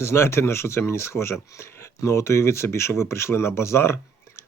Знаєте, на що це мені схоже? Ну, от уявіть собі, що ви прийшли на базар,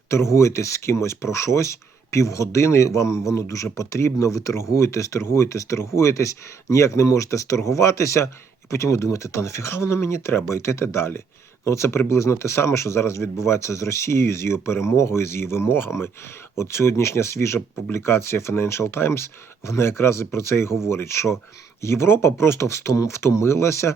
торгуєтесь з кимось про щось, півгодини, вам воно дуже потрібно, ви торгуєтесь, торгуєтесь, торгуєтесь, ніяк не можете сторгуватися, і потім ви думаєте, та нафіга воно мені треба, йдете далі. Ну, це приблизно те саме, що зараз відбувається з Росією, з її перемогою, з її вимогами. От сьогоднішня свіжа публікація Financial Times, вона якраз і про це і говорить, що Європа просто втомилася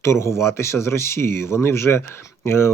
торгуватися з Росією. Вони вже е,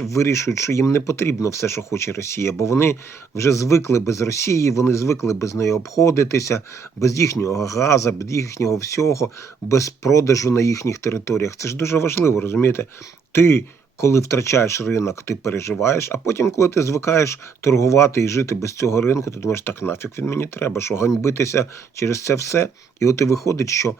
вирішують, що їм не потрібно все, що хоче Росія, бо вони вже звикли без Росії, вони звикли без неї обходитися, без їхнього газу, без їхнього всього, без продажу на їхніх територіях. Це ж дуже важливо, розумієте? Ти. Коли втрачаєш ринок, ти переживаєш, а потім, коли ти звикаєш торгувати і жити без цього ринку, ти думаєш, так нафіг він мені треба, що ганьбитися через це все. І от і виходить, що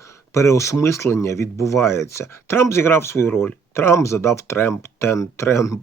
переосмислення відбувається. Трамп зіграв свою роль. Трамп задав тремп, тен, тренд.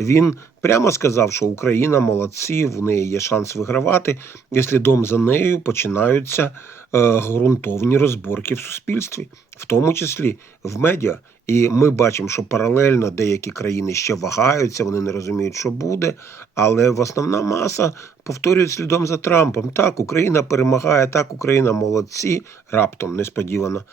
Він прямо сказав, що Україна молодці, в неї є шанс вигравати, і слідом за нею починаються е, ґрунтовні розборки в суспільстві, в тому числі в медіа. І ми бачимо, що паралельно деякі країни ще вагаються, вони не розуміють, що буде. Але в основна маса повторюють слідом за Трампом. Так, Україна перемагає, так, Україна молодці, раптом несподівано.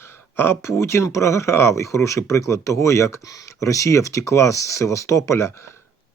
А Путін програв. І хороший приклад того, як Росія втекла з Севастополя,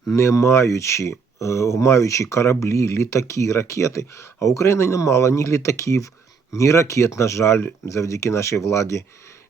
не маючи, е, маючи кораблі, літаки, ракети. А Україна не мала ні літаків, ні ракет, на жаль, завдяки нашій владі,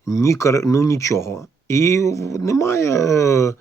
ні кор... ну нічого. І немає е,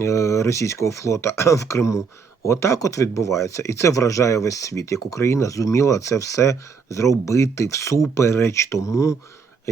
е, російського флота в Криму. Отак от відбувається. І це вражає весь світ, як Україна зуміла це все зробити всупереч тому,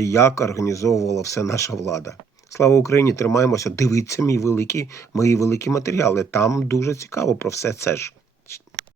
як організовувала все наша влада. Слава Україні! Тримаємося. Дивіться мій великий, мої великі матеріали. Там дуже цікаво про все це ж.